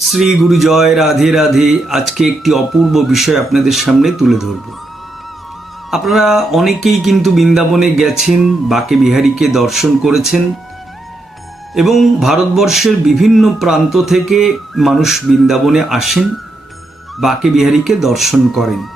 শ্রী গুরু জয় রাধে রাধে আজকে একটি অপূর্ব বিষয় আপনাদের সামনে তুলে ধরব। আপনারা অনেকেই কিন্তু বৃন্দাবনে গেছেন, বাকে বিহারীকে দর্শন করেছেন এবং ভারতবর্ষের বিভিন্ন প্রান্ত থেকে মানুষ বৃন্দাবনে আসেন, বাকে বিহারীকে দর্শন করেন।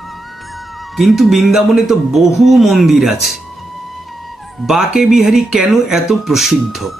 কিন্তু বৃন্দাবনে তো বহু মন্দির আছে। বাকে বিহারী কেন এত প্রসিদ্ধ?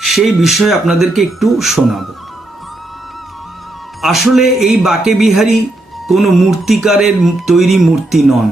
সেই বিষয়ে আপনাদেরকে একটু শোনাবো। আসলে এই বাকে বিহারী কোনো মূর্তিকারের তৈরি মূর্তি নন।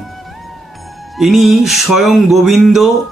ইনি স্বয়ং গোবিন্দ,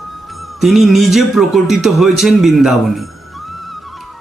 তিনি নিজে প্রকটিত হয়েছেন বৃন্দাবনে।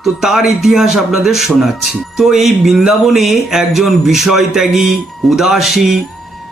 তো তার ইতিহাস আপনাদের শোনাচ্ছি। তো এই বৃন্দাবনে একজন বিষয়ত্যাগী, উদাসী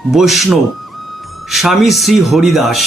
বৈষ্ণব, স্বামী শ্রী হরিদাস,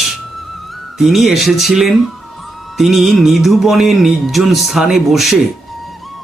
তিনি এসেছিলেন। তিনি নিধুবনে নির্জন স্থানে বসে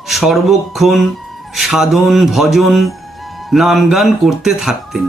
সর্বক্ষণ সাধন, ভজন, নামগান করতে থাকতেন।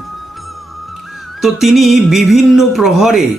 তো তিনি বিভিন্ন প্রহরে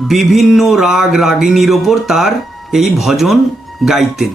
বিভিন্ন রাগ রাগিনীর ওপর তার এই ভজন গাইতেন।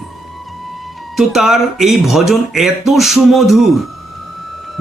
তো তার এই ভজন এত সুমধুর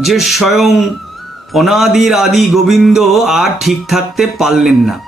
যে স্বয়ং অনাদির আদি গোবিন্দ আর ঠিক থাকতে পারলেন না।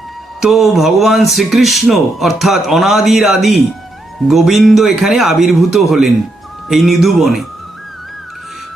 তো ভগবান শ্রীকৃষ্ণ অর্থাৎ অনাদির আদি গোবিন্দ এখানে আবির্ভূত হলেন এই নিধুবনে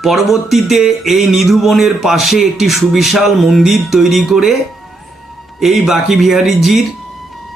পরবর্তীতে এই নিধুবনের পাশে একটি সুবিশাল মন্দির তৈরি করে এই বাকি বিহারীজির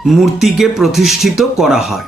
মূর্তিকে প্রতিষ্ঠিত করা হয়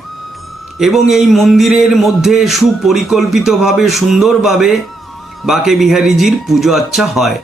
এবং এই মন্দিরের মধ্যে সুপরিকল্পিতভাবে সুন্দরভাবে বাকে বিহারীজির পুজো আচ্ছা হয়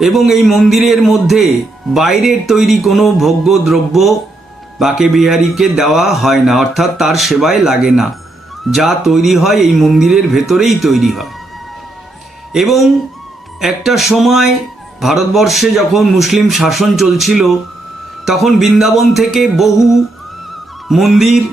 এবং এই মন্দিরের মধ্যে বাইরের তৈরি কোনো ভোগ্য দ্রব্য বাকে বিহারীকে দেওয়া হয় না, অর্থাৎ তার সেবায় লাগে না। যা তৈরি হয় এই মন্দিরের ভেতরেই তৈরি হয়। এবং একটা সময় ভারতবর্ষে যখন মুসলিম শাসন চলছিল, তখন বৃন্দাবন থেকে বহু মন্দির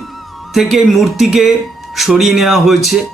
থেকে মূর্তিকে সরিয়ে নেওয়া হয়েছে।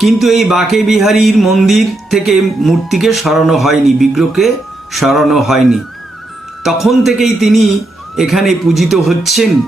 কিন্তু এই বাকে বিহারীর মন্দির থেকে মূর্তিকে সরানো হয়নি, বিগ্রহকে সরানো হয়নি। তখন থেকেই তিনি এখানে পূজিত হচ্ছেন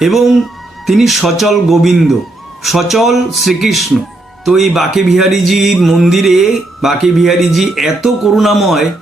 এবং তিনি সচল গোবিন্দ, সচল শ্রীকৃষ্ণ। তো এই বাকে বিহারীজির মন্দিরে, বাকে বিহারীজি এত করুণাময়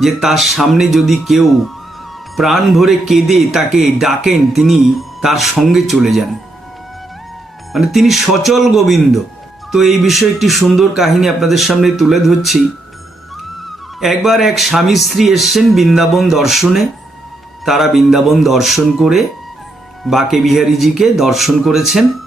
যে তার সামনে যদি কেউ প্রাণ ভরে কেঁদে তাকে ডাকেন, তিনি তার সঙ্গে চলে যান। মানে তিনি সচল গোবিন্দ। তো এই বিষয়ে একটি সুন্দর কাহিনী আপনাদের সামনে তুলে ধরছি। একবার এক স্বামী স্ত্রী এসছেন বৃন্দাবন দর্শনে। তারা বৃন্দাবন দর্শন করে বাকে বিহারীজিকে দর্শন করেছেন।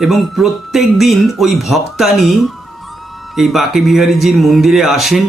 এবং প্রত্যেক দিন ওই ভক্তানি এই বাকে বিহারীজির মন্দিরে আসেন।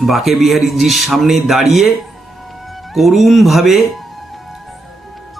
বাকে বিহারীজির সামনে দাঁড়িয়ে করুণভাবে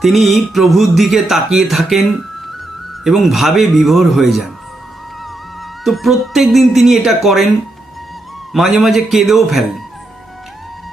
তিনি প্রভুর দিকে তাকিয়ে থাকেন এবং ভাবে বিভোর হয়ে যান। তো প্রত্যেক দিন তিনি এটা করেন, মাঝে মাঝে কেঁদেও ফেলেন।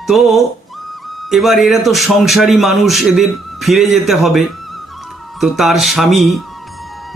তো এবার এরা তো সংসারী মানুষ, এদের ফিরে যেতে হবে। তো তার স্বামী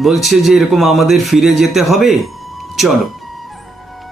বলছে যে এরকম আমাদের ফিরে যেতে হবে। চলো।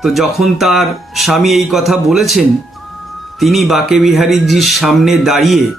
তো যখন তার স্বামী এই কথা বলেছেন, তিনি বাকে বিহারীজির সামনে দাঁড়িয়ে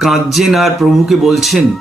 কাঁদছেন আর প্রভুকে বলছেন,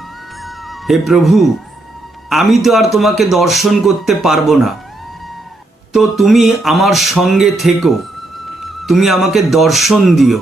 হে প্রভু, আমি তো আর তোমাকে দর্শন করতে পারব না। তো তুমি আমার সঙ্গে থেকো। তুমি আমাকে দর্শন দিও।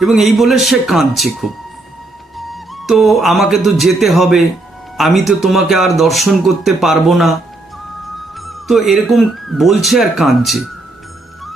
এবং এই বলে সে কাঁদছে খুব। তো আমাকে তো যেতে হবে। আমি তো তোমাকে আর দর্শন করতে পারব না। তো এরকম বলছে আর কাঁদছে।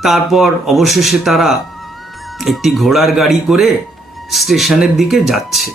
তারপর অবশেষে তারা একটি ঘোড়ার গাড়ি করে স্টেশনের দিকে যাচ্ছে।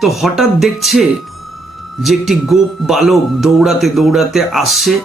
তো হঠাৎ দেখছে যে একটি গোপ বালক দৌড়াতে দৌড়াতে আসছে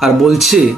আর বলছে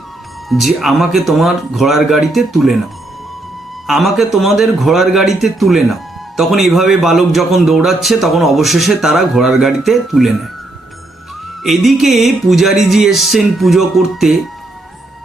যে আমাকে তোমার ঘোড়ার গাড়িতে তুলে নাও। আমাকে তোমাদের ঘোড়ার গাড়িতে তুলে নাও। তখন এইভাবে বালক যখন দৌড়াচ্ছে, তখন অবশেষে তারা ঘোড়ার গাড়িতে তুলে নেয়। এদিকে পূজারীজি এসছেন পুজো করতে।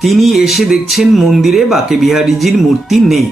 তিনি এসে দেখছেন মন্দিরে বাকে বিহারীজির মূর্তি নেই।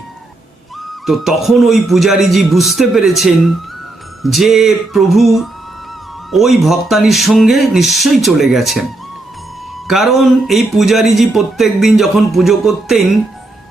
তো তখন ওই পূজারীজি বুঝতে পেরেছেন যে প্রভু ওই ভক্তানির সঙ্গে নিশ্চয়ই চলে গেছেন। কারণ এই পূজারীজি প্রত্যেক দিন যখন পুজো করতেন,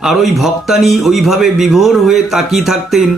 আর ওই ভক্তানি ওইভাবে বিভোর হয়ে তাকিয়ে থাকতেন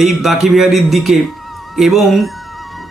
এই বাকি বিহারীর দিকে এবং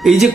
এই যে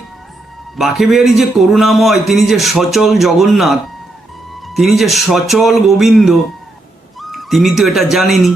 বাকি বিহারী যে করুণাময়, তিনি যে সচল জগন্নাথ, তিনি যে সচল গোবিন্দ, তিনি তো এটা জানেনি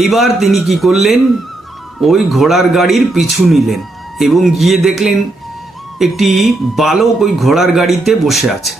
এইবার তিনি কি করলেন? ওই ঘোড়ার গাড়ির পিছু নিলেন এবং গিয়ে দেখলেন একটি বালক ওই ঘোড়ার গাড়িতে বসে আছে,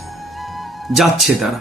যাচ্ছে তারা।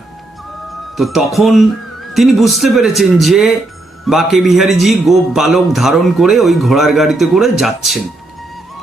তো তখন তিনি বুঝতে পেরেছেন যে বাকে বিহারীজি গোপ বালক ধারণ করে ওই ঘোড়ার গাড়িতে করে যাচ্ছেন।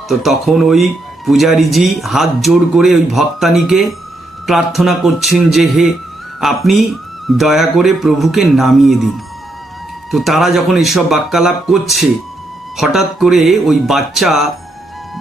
তো তখন ওই পূজারীজি হাত জোড় করে ওই ভক্তানিকে প্রার্থনা করছেন যে, হে, আপনি দয়া করে প্রভুকে নামিয়ে দিন। তো তারা যখন এইসব বাক্যালাপ করছে, হঠাৎ করে ওই বাচ্চা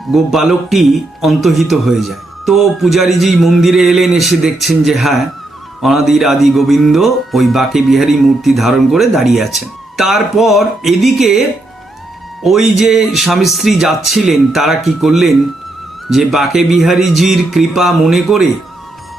গোপ বালকটি অন্তহিত হয়ে যায়। তো পূজারীজি মন্দিরে এলেন, এসে দেখছেন যে হ্যাঁ অনাদির আদি গোবিন্দ ওই বাকে বিহারী মূর্তি ধারণ করে দাঁড়িয়ে আছেন। তারপর এদিকে ওই যে স্বামী স্ত্রী যাচ্ছিলেন, তারা কি করলেন? যে বাকে বিহারীজির কৃপা মনে করে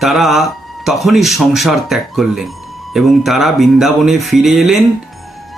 তারা তখনই সংসার ত্যাগ করলেন এবং তারা বৃন্দাবনে ফিরে এলেন।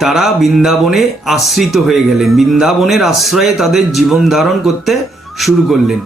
তারা বৃন্দাবনে আশ্রিত হয়ে গেলেন। বৃন্দাবনের আশ্রয়ে তাদের জীবন ধারণ করতে শুরু করলেন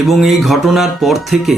এবং এই ঘটনার পর থেকে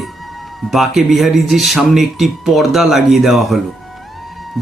বাকে বিহারীজির সামনে একটি পর্দা লাগিয়ে দেওয়া হলো,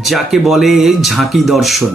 যাকে বলে ঝাঁকি দর্শন।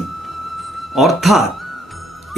অর্থাৎ,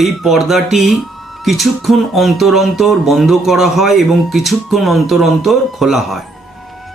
এই পর্দাটি কিছুক্ষণ অন্তর অন্তর বন্ধ করা হয় এবং কিছুক্ষণ অন্তর অন্তর খোলা হয়।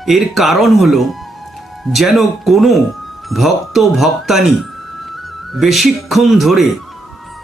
এর কারণ হলো, যেন কোনো ভক্ত ভক্তানি বেশিক্ষণ ধরে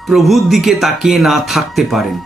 প্রভুর দিকে তাকিয়ে না থাকতে পারেন।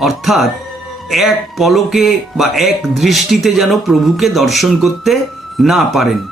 অর্থাৎ, এক পলকে বা এক দৃষ্টিতে যেন প্রভুকে দর্শন করতে না পারেন,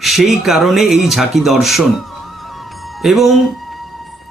সেই কারণে এই ঝাঁকি দর্শন। এবং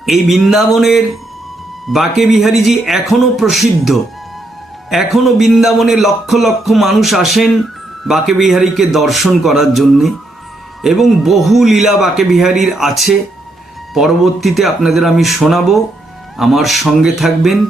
এই বৃন্দাবনের বাকে বিহারীজি এখনও প্রসিদ্ধ। এখনও বৃন্দাবনে লক্ষ লক্ষ মানুষ আসেন বাকে বিহারীকে দর্শন করার জন্যে এবং বহু লীলা বাকে বিহারীর আছে। পরবর্তীতে আপনাদের আমি শোনাবো। আমার সঙ্গে থাকবেন,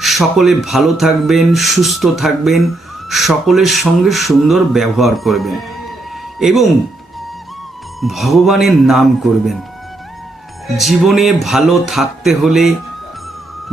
সকলে ভালো থাকবেন, সুস্থ থাকবেন, সকলের সঙ্গে সুন্দর ব্যবহার করবেন এবং ভগবানের নাম করবেন। জীবনে ভালো থাকতে হলে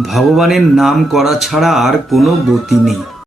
ভগবানের নাম করা ছাড়া আর কোনো গতি নেই।